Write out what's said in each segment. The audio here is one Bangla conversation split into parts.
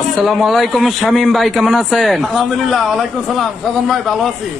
আসসালামু আলাইকুম শামিম ভাই কেমন আছেন? আলহামদুলিল্লাহ ওয়ালাইকুম সালাম। সাধন ভাই ভালো আছি?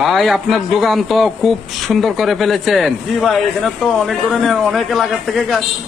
ভাই আপনার দোকান তো খুব সুন্দর করে ফেলেছেন। জি ভাই এখানে তো অনেক ধরনের অনেক এলাকা থেকে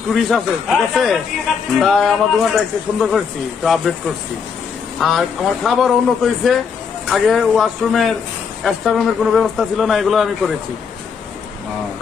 টুরিস্ট আছে ঠিক আছে? তাই আমার দোকানটা একটু সুন্দর করছি একটু আপডেট করছি। আর আমার খাবার উন্নত হয়েছে আগে ওয়াশরুমের এক্সট্রা রুমের কোনো ব্যবস্থা ছিল না এগুলো আমি করেছি।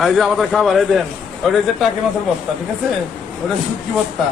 এই যে আমাদের খাবার, এই দেন। ওটা হচ্ছে টাকি মাছের বস্তা, ঠিক আছে? ওটা শুটকি বস্তা।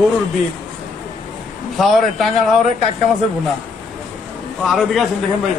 গরুর বিট। হাওড়ে টাঙ্গার হাওড়ে কাক্কা মাছের বোনা আরও দিকে আসেন, দেখেন ভাই।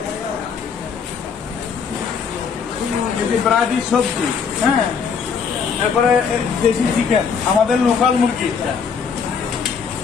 সবজি হ্যাঁ? তারপরে দেশি চিকেন, আমাদের লোকাল মুরগি।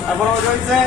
তারপরে ওটা হচ্ছে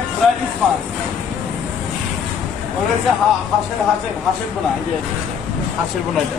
ওটা হচ্ছে হাঁসের হাঁসের হাঁসের বোনা এই যে হাঁসের বোনা এটা।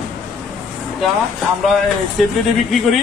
এটা আমরা সেফলিতে বিক্রি করি।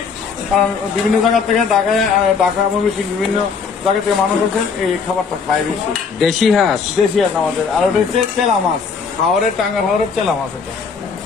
কারণ বিভিন্ন জায়গা থেকে ঢাকায় ঢাকা ময়মনসিংহ বিভিন্ন জায়গা থেকে মানুষ আছে এই খাবারটা খায় বেশি। দেশি হাঁস? দেশি আছে আমাদের। আর ওটা হচ্ছে চেলা মাছ। হাওড়ের টাঙ্গার হাওড়ের চেলা মাছ এটা।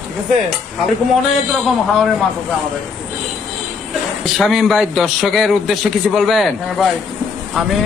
ঠিক আছে? এরকম অনেক রকম হাওড়ের মাছ আছে আমাদের। শামিম ভাই দর্শকের উদ্দেশ্যে কিছু বলবেন? হ্যাঁ ভাই আমি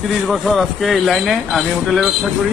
তিরিশ বছর আজকে এই লাইনে আমি হোটেলে ব্যবসা করি।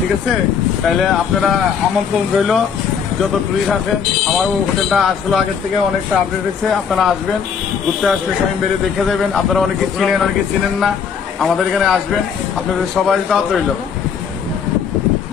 ঠিক আছে? তাহলে আপনারা আমন্ত্রণ রইল। যত টুরিস্ট আসেন আমার হোটেলটা আসলে আগের থেকে অনেকটা আপডেট হয়েছে। আপনারা আসবেন ঘুরতে আসলে স্বামী বেড়ে দেখে যাবেন। আপনারা অনেকে চিনেন অনেকে চিনেন না। আমাদের এখানে আসবেন আপনাদের সবাই দাওয়াত রইল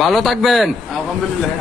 ভালো থাকবেন। আলহামদুলিল্লাহ।